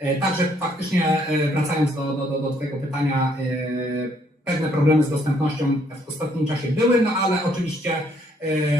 E, Także faktycznie e, wracając do, do, do, Twojego pytania, e, pewne problemy z dostępnością w ostatnim czasie były, no ale oczywiście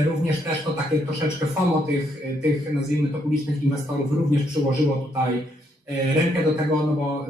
również też to takie troszeczkę FOMO tych, tych nazwijmy to ulicznych inwestorów również przyłożyło tutaj rękę do tego, no bo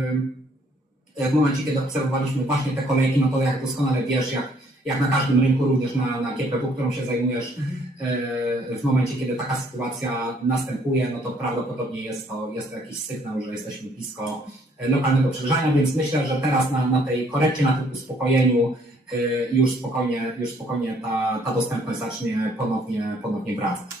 w momencie, kiedy obserwowaliśmy właśnie te kolejki, no to jak doskonale wiesz, jak, jak na każdym rynku, również na, na GPW, którą się zajmujesz, e, w momencie, kiedy taka sytuacja następuje, no to prawdopodobnie jest to, jest to jakiś sygnał, że jesteśmy blisko e, lokalnego przegrzania, więc myślę, że teraz na, na tej korekcie, na tym uspokojeniu e, już spokojnie, już spokojnie ta, ta dostępność zacznie ponownie, ponownie wracać.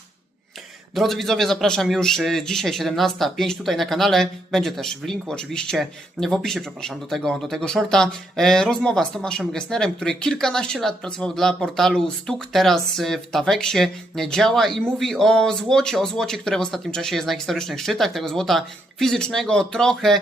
Drodzy widzowie, zapraszam już y, dzisiaj 17.05 tutaj na kanale. Będzie też w linku oczywiście, w opisie, przepraszam, do tego, do tego shorta. E, Rozmowa z Tomaszem Gessnerem, który kilkanaście lat pracował dla portalu Stuk, teraz y, w Taweksie e, działa i mówi o złocie, o złocie, które w ostatnim czasie jest na historycznych szczytach. Tego złota fizycznego trochę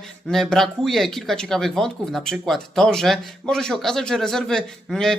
brakuje. Kilka ciekawych wątków, na przykład to, że może się okazać, że rezerwy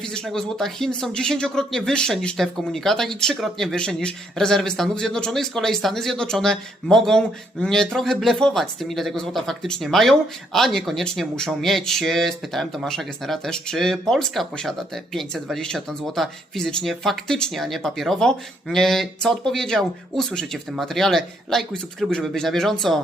fizycznego złota Chin są dziesięciokrotnie wyższe niż te w komunikatach i trzykrotnie wyższe niż rezerwy Stanów Zjednoczonych. Z kolei Stany Zjednoczone mogą mm, trochę blefować z tym, ile tego złota faktycznie mają, a niekoniecznie muszą mieć. E, Spytałem Tomasza Gessnera też, czy Polska posiada te 520 ton złota fizycznie, faktycznie, a nie papierowo. E, Co odpowiedział, usłyszycie w tym materiale. Lajkuj, subskrybuj, żeby być na bieżąco.